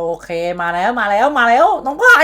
โอเคมาแล้วมาแล้วมาแล้วน้องไผ่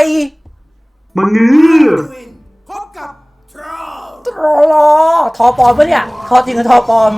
มึงงื้อวินพบกับทรอลรอรอทอปลอมปะเนี่ยทอจริงกับทอปลอม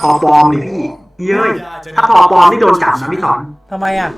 ทอปลอมเลยพี่เย้ยถ้าทอปลอมนี่โดนจับนะพี่สอนทำไมอะ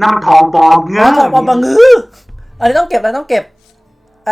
นั่นมันทองปลอมเงื้อ๋ออทอปลอมบังงืออันนี้ต้องเก็บอะไรต้องเก็บ ไอ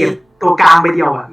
เก็บตัวกลางไปเดียวอะ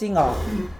จริงเหรอใ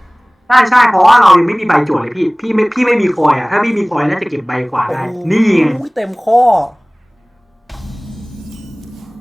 ช่ใช่เพราะว่าเรายังไม่มีใบจวดเลยพี่ พี่ไม่พี่ไม่มีคอยอะ ถ้าพี่มีคอยน่าจะเก็บใบกว่าได้โอ้โหนี่ไงเต็มข้อ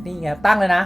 นี่ไงตั้งเลยนะ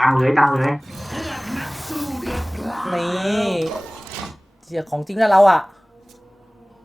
ตังเลยตังเลยนี่เสียของจริงแล้วเราอะ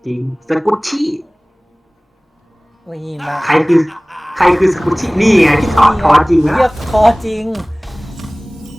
จริงสกุชชี่นี่นะใครคือใครคือสกุชชี่นี่ไงที่ถอดคอจริงแล้วเรียกคอจริง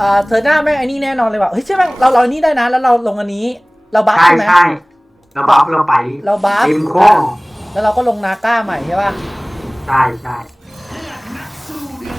อ่าเธอหน้าแม่งไอ้นี่แน่นอนเลยว่ะเฮ้ยใช่ไหมเราเราอันนี้ได้นะแล้วเราลงอันนี้ เราบัฟใช่ใช่ไหมใช่เราบัฟเราไปเราบัฟเต็มข้อแล้วเราก็ลงนาก้าใหม่ใช่ป่ะ ใช่ใช่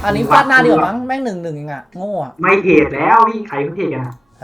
อันนี้ฟาดหน้าดีกว่ามั้งแม่งหนึ่งหนึ่งเองอะโง่อะไม่เทรดแล้วพี่ใครเขาเทรดกันอะเอ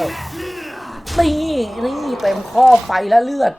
อนี่นี่เต็มข้อไฟและเลือด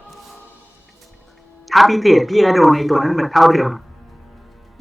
ถ้าพี่เทรดพี่ก็โดนไอ้ตัวนั้นเหมือนเท่าเดิม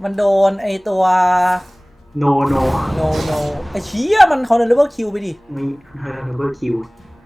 มันโดนไอตัวโนโนโนโนไอเชี่ยมันเขาเดินเลเวลคิวไปดิมีเฮอร์เบอร์คิว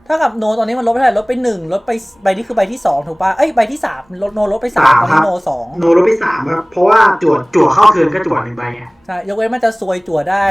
ถ้ากับโนตอนนี้มันลดไปเท่าไหร่ลดไปหนึ่งลดไปใบนี้คือใบที่สองถูกป่ะเอ้ยใบที่สามลดโนลดไปสามตอนนี้โนสองโนลดไปสามครับเพราะว่าจวดจวดเข้าเทิร์นก็จวดหนึ่งใบไงใช่ยกเว้นมันจะซวยจั่วได้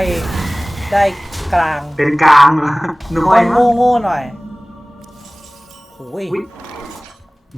ได้กลาง เป็นกลางเหรอน้อยโง่โง่ๆหน่อยโอ้ยอุ๊ย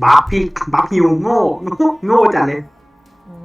บัฟพี่บัฟฮิวโง่โง่จัดเลย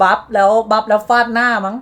บัฟแล้วบัฟแล้วฟาดหน้ามั้ง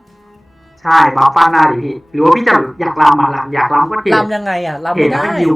ใช่บัฟฟาดหน้าดิพี่หรือว่าพี่จะอยากลำมาลำอยากลำก็เทรดลำยังไงอะลำเทรไม่ดแล้วได้ก็ฮิว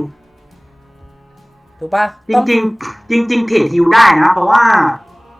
ถูกป่ะจต้องริงจริงๆจริงๆเทรดฮิวได้นะ เพราะว่า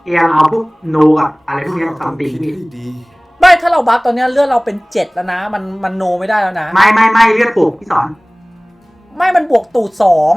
เอเราพวกโนกับอะไรพวกเนี้ซัมติงพี่ไม่ถ้าเราบัฟตอนเนี้ยเลือดเราเป็นเจ็ดแล้วนะ มันมันโนไม่ได้แล้วนะ ไม่ไม่ไม่เลือดปกพี่สอน ไม่มันบวกตูดสอง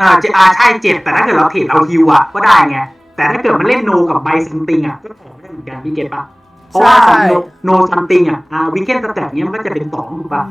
อ่าเจอาใช่เจ็ดแต่ถ้าเกิดเราเทรดเอาฮิวอะก็ได้ไงแต่ถ้าเกิดมันเล่นโนกับใบซัมติงอะก็ออกไม่ได้เหมือนกันพี่เก็ตปะเพราะว่าโนโนซัมติงอะอ่าวิกเก็ตสแตทเนี้ยมันก็จะเป็นสองถูกปะ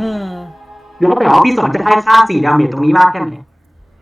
อืมแล้วแต่ว่าพี่สอนจะได้ค่าสี่ดาเมจตรงนี้มากแค่ไหน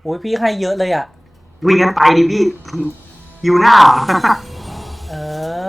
โอ้ยพี่ให้เยอะเลยอะ วิ่งกันไปดิพี่ฮิวหน้าเหรอเอ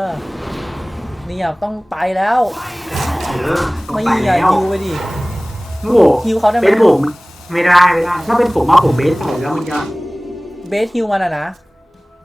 อเนี่ยต้องไปแล้วเออต้องไม่ไปอย่าแล้วฮิวไปดิ โอ้โหฮิวเขาได้ไหม เป็นผมไม่ได้ไม่ได้ ถ้าเป็นผมว่าผมเบสใส่แล้วมันจะเบสฮิวมันอะนะ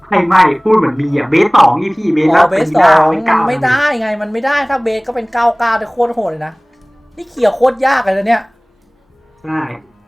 ไม่ไม่พูดเหมือนมีอะเบสสองนี่พี่เบสอ๋แล้อวเบเป็นสหสอน้างไม่กล้ามันไม่ได้ไงมันไม่ได้ถ้าเบสก็เป็นเก้าเก้าแต่โคตรโหดเลยนะ นี่เขี่ยโคตรยากเลยนะเนี่ย ใช่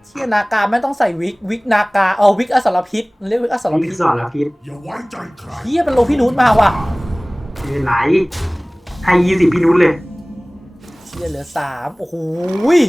เชี่ยนากาไม่ต้องใส่วิกวิกนากาเอาวิกอสรพิษมันเรียกวิกอสรนี่พิษพี่สอนแล้วพี่อย่าไว้ใจใครเฮียเป็นโลพี่นุชมาว่ะไม่เป็นไรให้ยี่สิบพี่นุ้นเลยเชี่ยเหลือสามโอ้โหย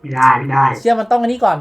ไม่ได้ไม่ได้เชี่ยมันต้องอันนี้ก่อน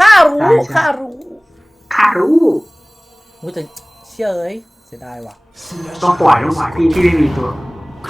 ข้ารู้ใช่ใช่ข้ารู้ข้ารู้โอ้ยแต่เชี่ยเอ้ยเสียดายว่ะต้องปล่อยต้องปล่อยพี่ที่ไม่มีตัว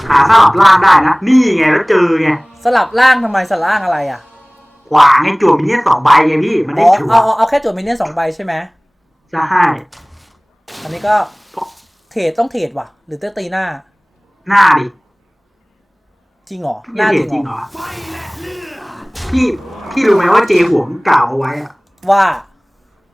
หาสลับล่างได้นะ นี่ไงแล้วเจอไงสลับล่างทำไมสลับล่างอะไรอะ ขวางไงจั่วมินเนี่ยนสองใบไงพี่ มันอ๋ได้อจั่วเอาเอาเอาแค่จดมินเนี่ยนสองใบใช่ไหมใช่อันนี้ก็เทรดต้องเทรดว่ะ หรือเตตีหน้า หน้าดิจริงเหรอหพี่น้าเห็จนริงจริงเหเหรรออพี่พี่รู้ไหมว่าเจหวงกล่าวเอาไว้อะว่า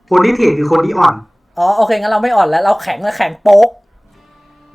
คนที่เทรดคือคนที่อ่อน อ๋อโอเคงั้นเราไม่อ่อนแล้วเราแข็งแล้วแข็งโป๊ก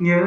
เงี้ย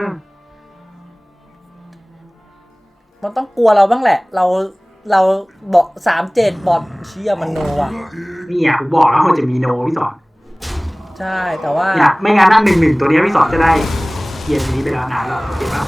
มันต้องกลัวเราบ้างแหละ เรา เราบอกสามเจ็ดบอดเชี่ยมันโนอะนี่อะผมบอกแล้วมันจะมีโนพี่สอนใช่แต่ว่าเนี่ยไม่งั้นนั่นหนึ่งหนึ่งตัวเนี้ยพี่สอนจะได้เคลียร์ตรงนี้ไปแล้วนานแล้วเก็บป่ะ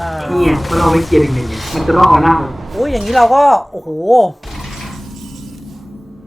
อ่านี่ไงเมื่อเราไม่เคลียร์หนึ่งหนึ่งเนี่ยมันจะต้องเอาหน้าอุ้ยอย่างนี้เราก็ โอ้โห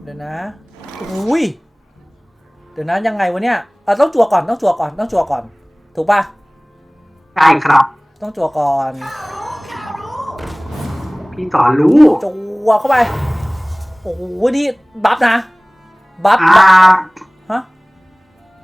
เดี๋ยวนะอุ้ยเดี๋ยวนะยังไงวะเนี่ยอะต้องจั่วก่อนต้องจั่วก่อนต้องจั่วก่อน ถูกปะใช่ครับ ต้องจั่วก่อน พี่สอนรู้จั่วเข้าไป โอ้โหนี่บัฟนะ บัฟอ่าบัฟฮะ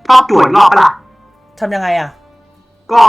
ชอบจวดอีกรอบปะล่ะทำยังไงอะ ก็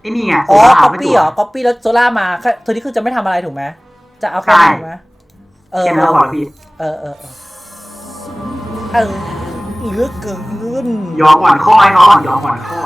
ไอ้นี่ไงอ๋อโซล่าก๊อปไม่ปี้จวดเหรอก๊อปปี้แล้วโซล่ามาแค่เธอนี่คือจะไม่ทำอะไรถูกไหมจะเอาแค่นั้นใช่ถูกไหมเออแค่นั้นพอแล้วพี่เออเออเออเออเหลือเกินยอมก่อนข้อให้เขาก่อนยอมก่อนข้อ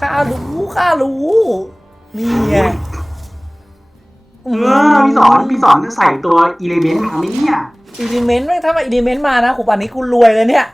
ข้ารู้ข้ารู้นี่ไง เออพี่สอนพี่สอนใส่ตัวอิเลเมนต์มาไหมเนี่ยอิเลเมนต์ไม่ถ้ามาอิเลเมนต์มานะขู่ป่านนี้กูรวยเลยเนี่ย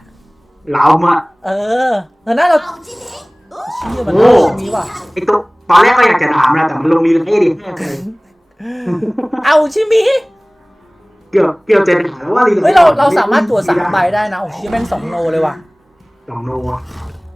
เรามาเออเออหน้าเราเชี่ยมันโอ้ชิมิว่ะไอตัวตอนแรกก็อยากจะถามนะแต่มันลงรีเลย์ดิเอาชิมิเกือบเกือบจะถามแล้วว่ารีเลย์เฮ้ยเราเราสามารถตรวจสามใบได้นะโอ้ชิแม่งสองโนเลยว่ะสองโน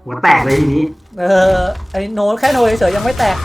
หัวแตกเลยทีนี้ เออไอโนแค่โนเฉยๆยังไม่แตก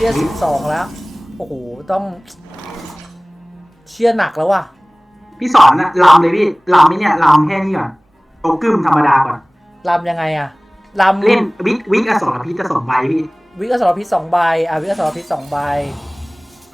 เชียสิบสองแล้ว โอ้โห ต้อง เชียหนักแล้วว่ะ พี่สอนนะลำเลยพี่ลำนี่เนี่ยลำแค่นี้ก่อนโตกึมธรรมดาก่อนลำยังไงอะลำเล่นวิกวิกอสรพิษจะสองใบพี่ วิกอสรพิษสองใบ อะวิกอสรพิษสองใบ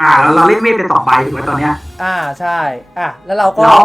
อ่าแล้วเราเล่นเวทเป็นสองใบถูกไหมตอนเนี้ย อ่าใช่ อะแล้วเราก็แล้ว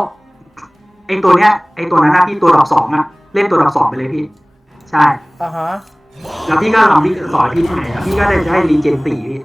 ไอตัวเนี้ยไอตัวนั้นนะพี่ตัวดอกสองอะเล่นตัวดอกสองไปเลยพี่ ใช่อ่าฮะ แล้วพี่ก็ลำวิกอสรพิษที่ไหนแล้วพี่ก็ได้จะให้รีเจนสี่พี่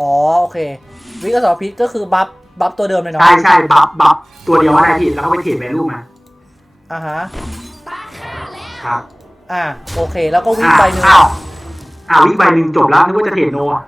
อ๋อโอเค วิกอสรพิษก็คือบัฟบัฟตัวเดิมเลยเนาะใช่ใช่บัฟบัฟตัวเดียวก็ได้พี่แล้วก็ไปเทรดแวลูมาอ่าฮะครับอ่าโอเค แล้วก็วิกอ่าใบหนึ่งอ้าวอ่าวิกใบหนึ่งจบแล้วนึกว่าจะเทรดโนอะ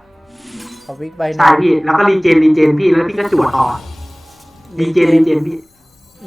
เอาวิกใบหนึ่ใช่งพี่แล้วก็รีเจนรีเจนพี่แล้วพี่ก็จวดต่อรีเจนรีเจนพี่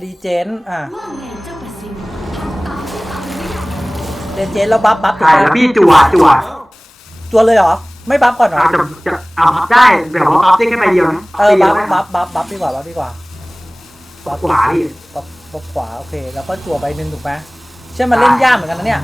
รีเจนอ่า เรียนเจนแล้วบัฟบัฟถูกใช่ปะแล้วพี่จวดจวดจวนเลยเหรอ ไม่บัฟก่อนเหรออาจจะจะเอาบัฟได้แบบว่าบัฟได้แค่ใบเดียวนะเออใบเดีบัยวฟได้บัฟบัฟบัฟดีกว่าบัฟดีกว่าบัฟขวาพี่บัฟบัฟขวา โอเค แล้วก็จั่วใบหนึ่งถูกไหมใช่มันเล่นยากเหมือนกันนะเนี่ย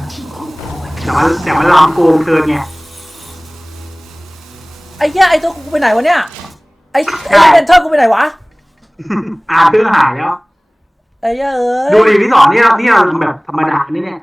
แต่มันแต่มันลามโกงเกินไง ไอ้เหี้ยไอ้ตัวกูไปไหนวะเนี่ย ไอ้ไอ้เบนเทอร์กูไปไหนวะ อาเพื่อหายแล้ว ไอ้เหี้ยเอ้ดูยดิพี่สอนนี่เรานี่เราแบบธรรมดานี่เนี่ย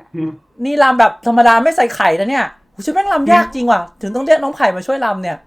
นี่ลำแบบธรรมดาไม่ใส่ไข่นะเนี่ยกูชื่อแม่งลำยากจริงว่ะ ถึงต้องเรียกน้องไผ่มาช่วยลำเนี่ย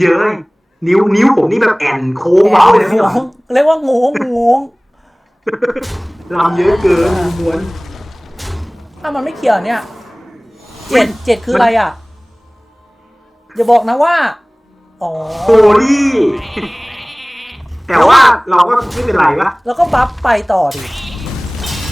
เยอะเลยนิ้วนิ้วผมนี่แบบแอนโค้งเว้าเลยนะพี่สอนเรียกว่างงงงลามเยอะเกินม้วนอ้าวมันไม่เกี่ยวเนี่ยเจ็ดเจ็ดคืออะไรอะอย่าบอกนะว่า อ๋อโอ้ดิ แต่ว่าเราก็ไม่เป็นไรวะแล้วก็บัฟไปต่อดิ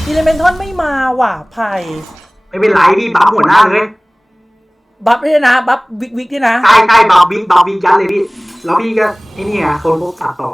อิเลเมนทอนไม่มาว่ะไผ่ไม่เป็นไรพี่บัฟหัวหน้าเลยบัฟด้วยนะบัฟวิกวิกด้วยนะใช่ใช่บัฟบิ๊กบัฟบิ๊กยัดเลยพี่แล้วพี่ก็ไอ้นี่ไงคนพบตัดต่อ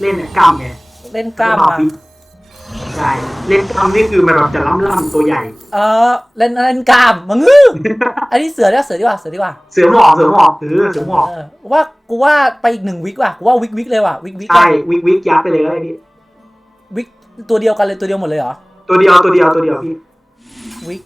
เล่นเนี่ยกล้ามไงเล่นกล้ามบัฟมาบิ๊กใช่ เล่นกล้ามนี่คือมันแบบจะล้ำล่ำตัวใหญ่ เออเล่นเล่นกล้ามมึงอื้ออันนี้เสือดีกว่าเสือดีกว่าเสือดีกว่าเสือหมอบเสือหมอบเออเสือหมอบเออว่ากูว่าไปอีกหนึ่งวิกว่ะกูว่าวิกวิกเลยว่ะวิกวิกใช่วิกวิกยัดไปเลยก็ได้พี่วิกตัวเดียวกันเลยตัวเดียวหมดเลยเหรอตัวเดียวตัวเดียวตัวเดียวพี่วิก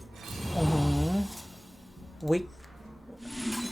อือหือวิก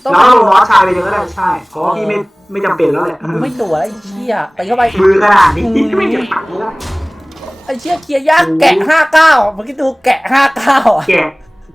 ต้องแล้วลงล้อชายไปเลยก็ได้ใช่เพราะว่าพี่ไม่ไม่จำเป็นแล้วแหละกูไม่ตัวแล้วไอ้เชี่ยไปเข้าไปมือขนาดนี้ไม่จะตัดแล้ว ไอ้เชี่ยเกียร์ยากแกะห้าเก้าเมื่อกี้ดูแกะห้าเก้าอะแกะ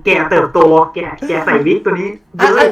แกะเติบโตแกะแกะใส่วิกตัวนี้เยอะอะอะ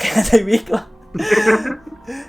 แกะใส่วิกว่ะ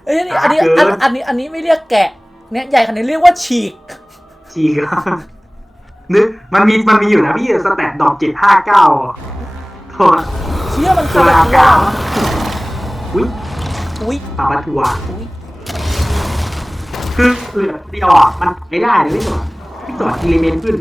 เอ้ยอันนี้อันนี้อันอันนี้อันนี้ไม่เรียกแกะเนี่ยใหญ่ขนาดนี้เรียกว่าฉีก ฉีกอะนึกมันมีมันมีอยู่นะพี่สแตทดอกเจ็ดห้าเก้าโทษเชี่ยมันตัขวนาดอากาศว่าอุ้ยอุ้ยปาปะทัวอุ้ยคือเหลือเดียวอะมันไม่ได้เลยพี่สอ นพี่สอนอิเลเมนต์ขึ้น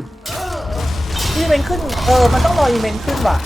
อีเวนต์ขึ้น เออ มันต้องรออีเวนต์ขึ้นว่ะ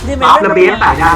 อีเวนบัฟต์และเบไม่สใส่ได้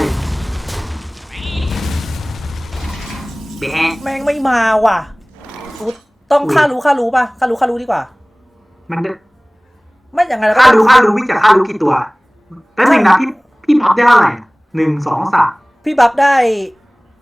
แบะแม่งไม่มาว่ะกูต้องค่ารู้ค่ารู้ป่ะค่ารู้ค่ารู้ดีกว่า มันจะไม่อย่างไรแล้วก็ค่ารู้ค่ารู้พี่จะค่ารู้กี่ตัวแล้วหนึ่งนะพี่พี่บัฟได้เท่าไหร่หนึ่งสองสามพี่บัฟได้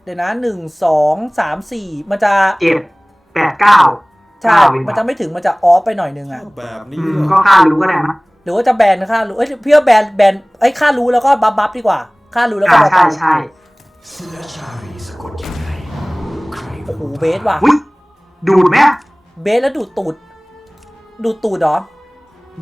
เดี๋ยวนะหนึ่งสองสามสี่มันจะเจ็ดแปดเก้า ใช่เก้าเองมันจะไม่ถึงมันจะออฟไปหน่อยนึงอะ แบบอืนี้มเหรก็อค่ารู้ก็ได้นะหรือว่าจะแบนค่ารู้เอ้ยพี่ว่าแบนแบนไอ้ยค่ารู้แล้วก็บัฟบัฟดีกว่า ค่ารู้แล้วก็อ่าบัฟใช่ใช่ศิลชารีสะกดยังไงใครโอ้โหเบสว่ะ อุ้ยดูดไหมเบสแล้วดูดตูด ดูดตูดเหรอ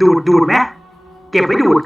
ดูดดูดไหมเก็บไว้ดูด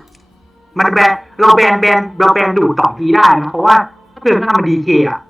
มันแบนเราแบนแบนเราแบนดูดสองทีได้นะเพราะว่าถ้าเกิดถ้ามันดีเคอะ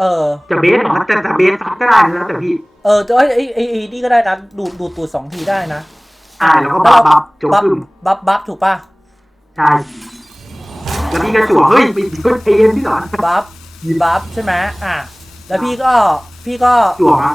เออ จะเบสเหรอแต่จะเบสซัดก็ได้นะแล้วแต่พี่ เออจะไอ้ไอ้ไอ้ไอ้นี่ก็ได้นะ ดูดดูดตูดสองทีได้นะอ่าแล้วก็บัฟบัฟโจบัฟขึ้นบัฟบัฟถูกป่ะ ใช่แล้วพี่ก็จั่วเฮ้ยไปช่วยเทนพี่สอนบัฟบัฟใช่ไหมอะแล้วพี่ก็พี่ก็จั่วมา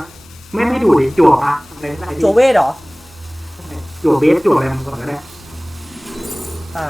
ไม่ไม่ดูดดิจั่วมาอะไรก็ได้พี่โจเวทเหรอจั่วเบสจั่วอะไรมันก่อนก็ได้อ่า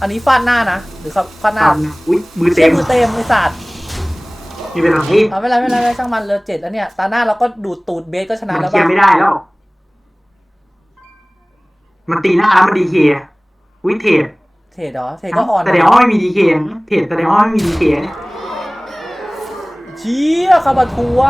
อันนี้ฟาดหน้านะหรือครับฟาดหน้าตามนะอุ้ยมือเต็เต็มมมือเต็มไอ้สัตว์ มีเป็นอะไรเอาไม่เป็นไรไม่เป็นไรไม่เป็นไรช่างมันเลยเจ็ดแล้วเนี่ย ตาหน้าเราก็ดูดตูดเบสก็ชนะมันแล้วเคลียป่ะร์ไม่ได้แล้ว มันตีหน้าแล้วมันดีเคอุ้ยเทรดเทเทรดเหรอเทรดก็อ่อนแสดงว่าไม่มีดีเคเทรดแสดงว่าไม่มีดีเคเนี่ยเชี่ยคาบาทัว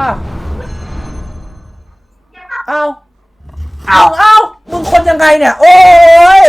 เอ้าเอามึงเอ้ามึงคนยังไงเนี่ย โอ้ย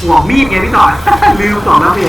หัวมีดไงพี่สอนลืมสอนแล้วพี่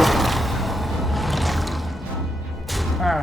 อ่า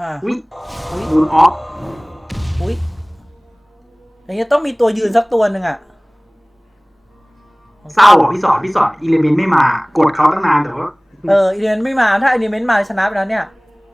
อ่าวิบูนออฟอุ้ยอย่างนี้ต้องมีตัวยืนสักตัวหนึ่งอะเศร้าอะพี่สอนพี่สอนอิเลเมนต์ไม่มากดเขาตั้งนานแต่ว่าเอออีเวนต์ไม่มาถ้าอีเวนต์มาชนะไปแล้วเนี่ย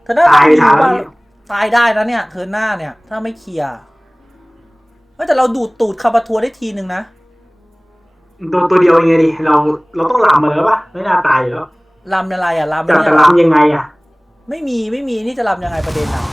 เธอน่าตายไปจะนานแล้วว่าพี่ตายได้นะเนี่ย เธอหน้าเนี่ย ถ้าไม่เคลียร์เฮ้ยแต่เราดูดตูดคาบาทัวได้ทีหนึ่งนะตัวตัวเดียวยังไงดิเราเราต้องลำมาแล้วปะไม่น่าตายอยู่แล้ว ลำอะไรอะลำแต่เนี่ยแต่ลำยังไงอะ ไม่มีไม่มีนี่จะลำยังไงประเด็นอะ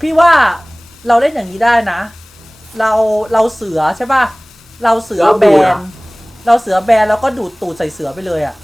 พี่ว่าเราเล่นอย่างนี้ได้นะ เราเราเสือใช่ป่ะเราเสือแบนเราเสือแบนแล้วก็ดูดตูดใส่เสือไปเลยอะ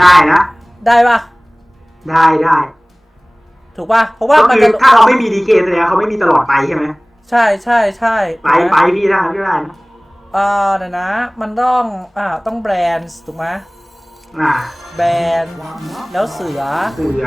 ได้นะ ได้ป่ะได้ได้ถูกป่ะเพราะว่าก็มันคืจะอถ้าเขาไม่มีดีเคแสดงว่าเขาไม่มีตลอดไปใช่ไหมใช่ใช่ใช่ไปไปพี่ได้พี่ได้นะ เอ่าเดี๋ยวนะ มันต้องอ่าต้องแบรนด์ถูกไหมอ่าแบรนด์แล้วเสือ เสือ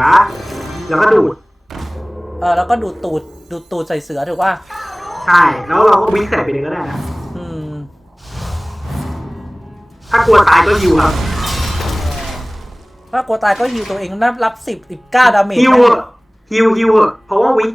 แล้วก็ดูด เออแล้วก็ดูดตูดดูดตูดใส่เสือถูกป่ะใช่ แล้วเราก็วิ่งใส่ไปเลยก็ได้นะ อืมถ้ากลัวตายก็ยิวครับถ้ากลัวตายก็ฮิวตัวเองนับรับสิบสิบเก้าดาเมจฮิวอะฮิวฮิวอะเพราะว่าวิก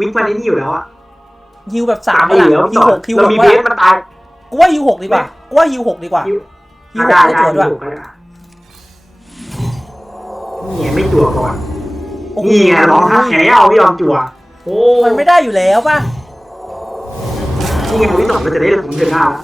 วิกมันไอ้นี่อยู่แล้วอะฮิวแบบสาตามมไปไปอยู่แล้วฮิวหกฮิวหเรากมีว่าเบสมันตาย กูว่าฮิวหกดีกว่ากูว่าฮิวหกดีกว่าฮิวฮิวหกได้ได้ได้จั่วด้วยฮิวก็ได้นี่ไงไม่จั่วก่อนโอ้โหนี่ไงร้องไห้เอาไม่ยอมจั่วโอ้มันไม่ได้อยู่แล้วป่ะนี่ไงพี่สมมันจะได้ผมเดือนหน้าแล้ว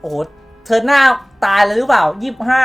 โอ้โหเธอหน้าตายเลยหรือเปล่ายี่สิบห้า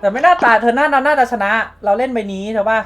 แต่ไม่น่าตายเธอหน้าเราน่าจะชนะ เราเล่นใบนี้ใช่ป่ะ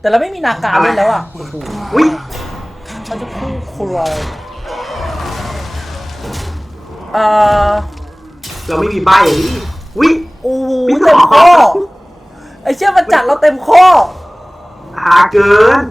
แต่เราไม่มีนาการเล่นแล้วอะโอ้โหอุ้ยเขาจะคู่ครัว เอ่อเราไม่มีใบอย่างนี้อุ้ยโอ้โหพี่เต็มข้อต่อไอ้เชี่ยมันจัดเราเต็มข้อหาเกิน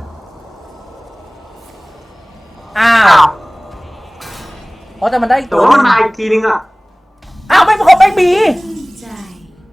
อ้าอ้าววอ๋อแต่มันได้อีกแต่ตัวว่าหมันนึงมาอีกทีนึงอะอ้าวไม่พอไม่มีใจ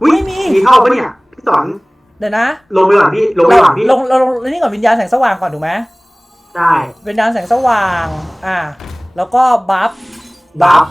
อุ้ยไม่มี มีเท่าปะเนี่ยพี่สอนเดี๋ยวนะลงไปก่อนพี่ลงไปเราก่อนพี่ลงเราลงนี่ก่อนวิญญาณแสงสว่างก่อนถูกไหมได้วิญญาณแสงสว่าง อ่า แล้วก็บัฟบัฟ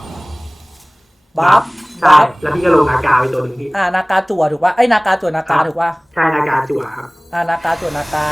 บัฟใช่บัฟแล้วพี่ก็ลงอากาไปตัวหนึ่งพี่อ่านากาจั่วถูกป่ะไอ้ยนากาจั่วนากาถูกป่ะใช่นากาจั่วครับอ่านากาจั่วนากา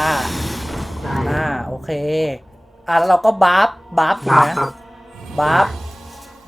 ใช่อ่าโอเค อ่าแล้วเราก็บัฟบัฟถูกบัไหฟมครับ บัฟ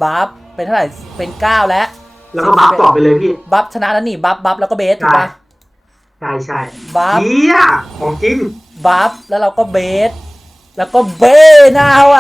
บัฟเป็นเท่าไหร่เป็นเก้าแล้วแล้วก็บัฟต่อไปเลยพี่ บัฟชนะแล้วนี่บัฟบัฟแล้วก็เบสถูกป่ะใช่ใช่บัฟ เฮียของจริงบัฟแล้วเราก็เบส แล้วก็เบหน้าเข้าไป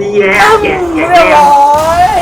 ดีแล้วแกะแกะเรียบแกะร้อย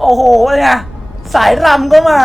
โอ้โหเนี่ยสายรำก็มา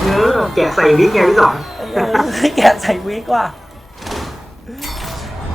เออแกะใส่วิกไงพี่สอนเออให้แกะใส่วิกว่ะ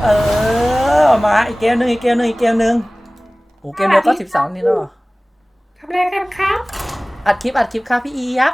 เออมาอีกเกมหนึ่งอีกเกมหนึ่งอีกเกมหนึ่งโอ้เกมเดียวก็สิบสามนี่แล้วเหรอทำอะไรกันครับ อัดคลิปอัดคลิปครับพี่อียับ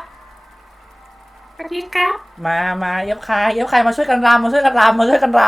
สวัสดีครับ มามาเยับคายเยับคายมาช่วยกันรำมาช่วยกันรำมาช่วยกันร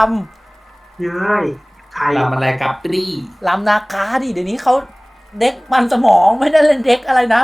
เย้ยใครทำอะไรกับตรีำรำนาคาดิเดี๋ยวนี้เขา เด็กมันสมองไม่ได้เล่นเด็กอะไรนะ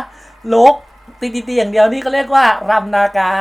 โลกตีตีตีอย่างเดียวนี่ก็เรียกว่ารำนากา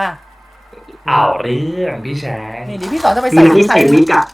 เอาเรื่องพี่แชงนี่ดิพี่สอนจะไปมีใส่ที่ใส่วิกอะ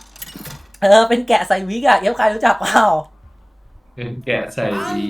เออเป็นแกะใส่วิกอะเยับคายรู้จักเปล่าเป็นแกะใส่ดี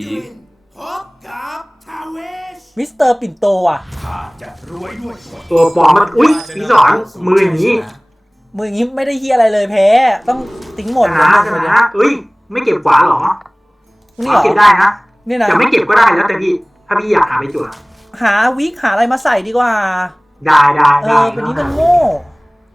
พบกับทาเวชมิสเตอร์ปิ่นโตอะข้าจะรวยด้วยกฎตัวปลอมมันอุ้ยพี่สอนมืออย่างนี้มืออย่างนี้ไม่ได้เฮียอะไรเลยแพ้ ต้องติ้งหมดชนะชนะเอ้ยไม่เก็บขวาเหรอ นี่เหรอเก็บได้นะนี่นะจะไม่เก็บก็ได้แล้วแต่พี่ถ้าพี่อยากหาไปจั่วหาวิกหาอะไรมาใส่ดีกว่า ได้ได้เอได้อเป็นนี้มันโง่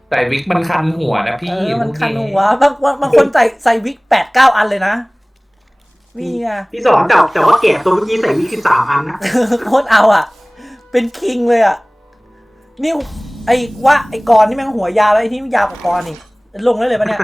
แต่วิกมันคันหัวนะเอพี่อมันคันหัวบางบางบางคนใส่ใส่วิกแปดเก้าอันเลยนะนี่ไงพี่สอนแต่แต่ว่าแกะตัวเมื่อกี้ใส่วิกคือสามอันนะโคตรเอาอะ เป็นคิงเลยอะนี่ไอ้ว่าไอ้กรณ์นี่แม่งหัวยาวแล้วไอ้ที่ยาวกว่ากรณ์อีกลงได้เลยปะเนี่ย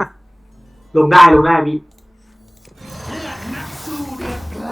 ลงได้ลงได้พี่โอ้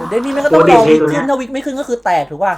เดนนี่แม่งก็ต้องรอวิกขึ้นถ้าวิกไม่ขึ้นก็คือแตกถูกป่ะ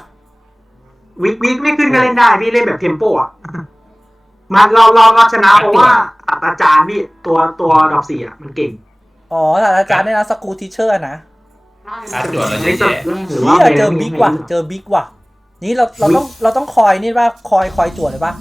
วิกวิกไม่ขึ้นก็เล่นได้พี่เล่นแบบเทมโปอะมาเราเราเราชนะเพราะว่าศาสตราจารย์พี่ตัวตัวดอกสี่อะมันเก่ง อ๋อศาสตราจารย์เนี่ยนะสกูทิเชอร์นะอะจวดแล้วเยอะแยะหรือเฮีว่ายเจอบิ๊กว่ะ เจอบิ๊กว่ะ นี่เราเราต้องเราต้องคอยนี่ว่าคอยคอยจวดเลยปะ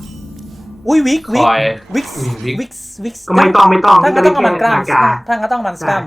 อุ้ยวิกวิกคอยวิกอุ้ยวิกวิกวิกก็ไม่ต้องไม่ต้องท่านก็ต้องเอามันกล้ามนากาท่านก็ต้องมันสกล้าม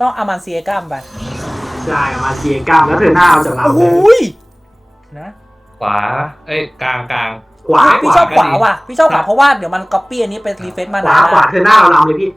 ต้องเอามันเสียกล้ามไป ใช่เอามาเชียร์กล้ามแล้วเธอหน้าเอาจากเราโอ้โหยนะขวา เอ้ยกลางกลาง ขวาพี่ขชวาอบขวาว่ะพี่ชอบขวาเพราะว่าเดี๋ยวมันก๊อปปี้อันนี้เป็นรีเฟซมาขวานาขวาเธอหน้าเราลำเลยพี่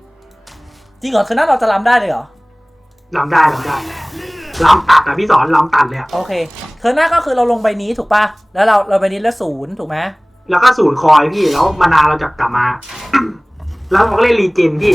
จริงเหรอคือนั้นเราจะรำได้เลยเหรอลำได้ลำได้ลำตัดอะพี่สอนลำตัดเลยอะโอเคเทอร์หน้าก็คือเราลงใบนี้ถูกปะแล้วเราเราใบนี้แล้วศูนย์ถูกไหมแล้วก็ศูนย์คอยพี่แล้วมานานเราจะกลับมา แล้วมันก็เล่นรีเจนพี่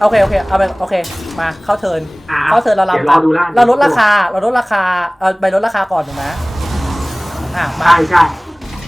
โอเคโอเคเอาไปโอเคมาเข้าเทิร์นอ่าเข้าเทิร์นเราดี๋ยวลำรอดูล่าง เราลดราคาเราลดราคาเอาใบลดราคาก่อนถูกไหมอะมาใช่ใช่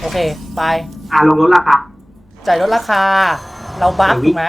โอเคไปอ่าลงลดราคา จ่ายลดราคา เราบัฟใส่วิกถูกไหม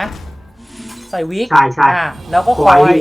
ใส่วิกใช่ใช่อะแล้วก็คคออย ย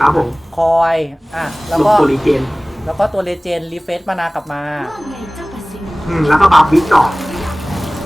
ครับผมคอยอะแล้วลงก็ตัวรีเจนแล้วก็ตัวเลเจนรีเฟซมานากลับมาว่าไงเจ้าปลาซิวอืมแล้วก็บัฟวิกต่อ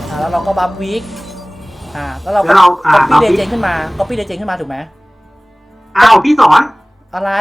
อะแล้วเราก็บัฟวิก อะแล้วเราแล้วเราอ่าก็ปี้บัฟเลวิกเจนขึ้นมาก็ปี้เลเจนขึ้นมาถูกไหมอ้าวพี่สอนอะไร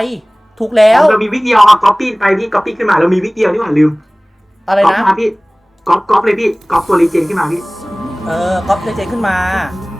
ถูกแล้วเรามีวิกเดียวเอาก๊อปปี้ไปพี่ก๊อปปี้ขึ้นมาเรามีวิกเดียวนี่หว่าลืมอะไรก๊อปนะมาพี่ก๊อปก๊อปเลยพี่ก๊อปตัวรีเจนขึ้นมาพี่ เออก๊อปเลเจนขึ้นมา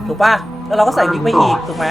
ถูกป่ะแล้วเราก็ใส่วิกไปอีกถูกไหม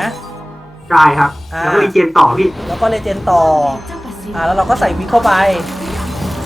ใช่ครับ อ่า แล้วก็รีเจนต่อพี่แล้วก็เลเจนต่อเจ้าปลาซิวอ่าแล้วเราก็ใส่วิกเข้าไป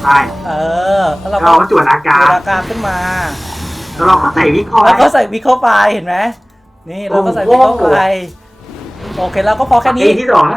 ใช่เออแล้วเราแล้วก็เราก็จวดอาการ เวลากาขึ้นมา แล้วเราก็ใส่วิกคอแล้วก็ใส่วิกเข้าไปเห็นไหมนี่เราก็ใส่วิกเข้าไปโอเคแล้วก็พอแค่นี้ไอ้ที่สอน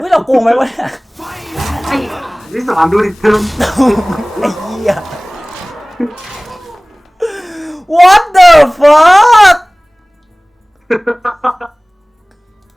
อุ้ยเราโกงไหมวะเนี่ยไอ้ที่สอนดูดิเธอไอ้เหี้ย What the fuck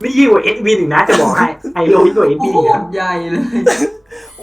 นี่ยิ่งกว่าเอ็ดวินอีกนะ จะบอกให้ไฮโลยิ่งกว่าเอ็ดวินอีกนะใหญ่เลย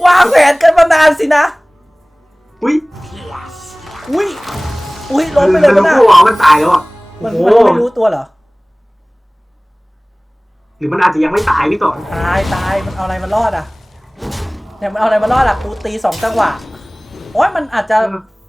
วางแผนกันมานานสินะ อุ้ยอุ้ย อุ้ยล้มไปเลยมันวะรู้น่ะตัวมันตายแล้วอะมันโอ้มันโหไม่รู้ตัวเหรอ หรือมันอาจจะยังไม่ตายพี่สอนตายตายมันเอาอะไรมารอดอะเนี่ยมันเอาอะไรมารอดอะกูตีสองจังหวะโอ้ยมันอาจจะ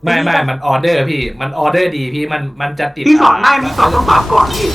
ไม่ไม่มันออเดอร์พี่ มันออเดอร์ดีพี่มันมันจะติดพี่สอนได้พี่สอนต้องบัฟก่อนพี่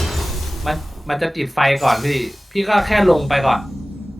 มันมันจะติดไฟก่อนพี่ พี่ก็แค่ลงไปก่อน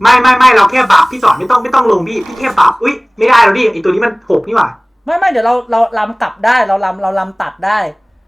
ไม่ไม่ไม่เราแค่บัฟพี่สอนไม่ต้องไม่ต้องลงพี่พี่แค่บัฟอุ้ยไม่ได้แล้วดิไอตัวนี้มันหกนี่หว่า ไม่ไม่เดี๋ยวเราเราลำกลับได้เราลำเราลำตัดได้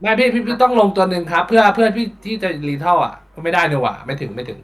ไม่พี่พี่พี่ต้องลงตัวหนึ่งครับ เพื่อเพื่อพี่ที่จะรีเท่าอะก็ไม่ได้นี่หว่าไม่ถึงไม่ถึง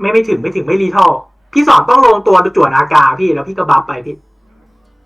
ไม่ไม่ถึงไม่ถึงไม่รีทอลพี่สอนต้องลงตัวจวดอากาพี่แล้วพี่ก็บัฟไปพี่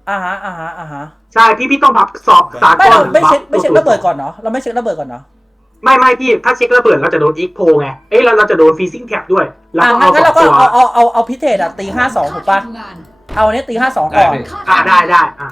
อ่าฮะอ่าฮะอ่าฮะใช่พี่พี่ต้องบัฟสอบสาไม่กเราลไม่เช็คบัฟไม่เช็คตัวระเบิดก่อนเนาะเราไม่เช็คระเบิดก่อนเนาะไม่ไม่พี่ถ้าเช็คระเบิดเราจะโดนอีกโพไงเอ้ยเราเราจะโดนฟีซิ่งแท็บด้วยแล้วอ่าก็งั้เอานงั้นเราก็สองตัวเอาเอาเอาเอาพิเศษอะตีห้าสองถูกปะทำงานเอาอันนี้ตีห้าสองก่อน ได้อ่าได้ได้อะ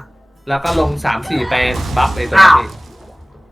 แล้วก็ลงสามสี่ไปบัฟไอ้ตัวนี้พี่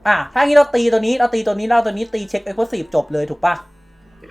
อะถ้างี้เราตีตัวนี้เราตีตัวนี้เราตัวนี้ตีเช็คเอ็กซ์โพซีฟจบเลยถูกปะ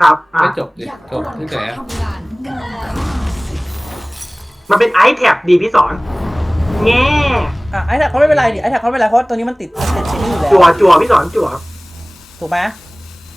ครับอะไม่จบดิอยากจรบวมที่ไหนเขาอะทำงานมันเป็นไอแท็บดีพี่สอนแง่อะไอ้แท็กเขาไม่เป็นไรดิไอ้แท็กเขาไม่เป็นไรเพราะตัวนี้มันติดมันติดไอ้นี่อยู่แล้วจั่วจั่วพี่สอนจั่วถูกไหม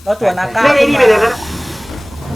เราจั่วนาก้าเล่นไอ้นี่ไปเลยก็ได้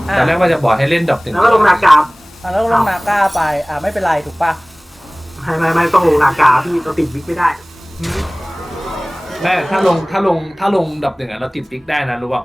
อะตอนแรกว่าจะบอกให้เล่นดอกหนึ่งแล้วก็ลงนากาอะแล้วก็ลงนาก้าไปอะไม่เป็นไรถูกปะ ไม่ไม่ไม่ต้องลงนากาพี่เราติดวิกไม่ได้แม่ถ้าลงถ้าลงถ้าลงดอกหนึ่งอะเราติดปิ๊กได้นะรู้เปล่า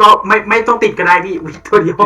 ก็ไม่ไม่ต้องติดก็ได้พี่วิกตัวเดียว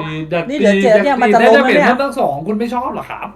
นี่เหลือเจ็ดเนี่ยมันจะลงได้แล้วเป็นเนี่ยท่านทั้งสองคุณไม่ชอบเหรอครับ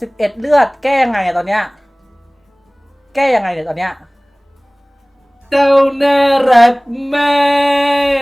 สิบเอ็ดเลือดแก้ยังไงอะตอนเนี้ย แก้ยังไงเนี่ยตอนเนี้ย เจ้าน่ารักมา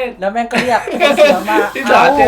ก แล้วแม่งก็เรียกเสือมาที่สอนเอ้าเจ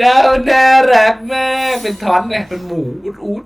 อเจ้าน่ารักมากเป็นทอนเนี่ยเป็นหมูอุดอุด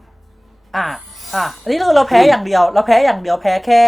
อะอะอันนี้คือเราแพ้อย่างเดียว เราแพ้อย่างเดียวแพ้แค่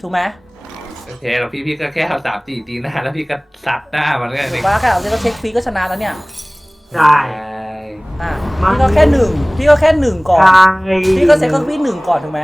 ถูกไหมโอเคแล้วพี่พี่ก็แค่เอาสามตีตีหน้าแล้วพี่ก็ซัดหน้ามันก็ถูเอกงปะแค่เอาที่เราเช็คฟรีก็ชนะแล้วเนี่ยใช่ อะพี่ก็แค่หนึ่งพี่ก็แค่หนึ่งก่อน ใช่พี่ก็เซ็ตก็พี่หนึ่งก่อนถูกไหม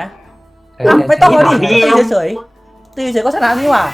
ไม่ต้องเอาดิตีเฉยๆตีเฉยๆก็ชนะนี่หว่า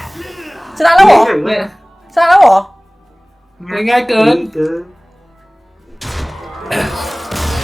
ชนะแล้วเหรอเนี่ยชนะแล้วเหรอ ง่ายเกินเกิน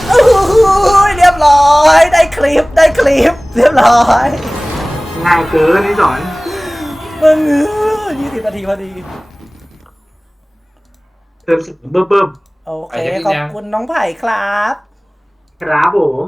โอ้โหเรียบร้อย ได้คลิปได้คลิป เรียบร้อยง่ายเกินพี่สอนมึงยี่สิบนาทีพอดีเติมสิบเบิ่มเบิ่มโอเค ขอบคุณน้องไผ่ครับ ครับผม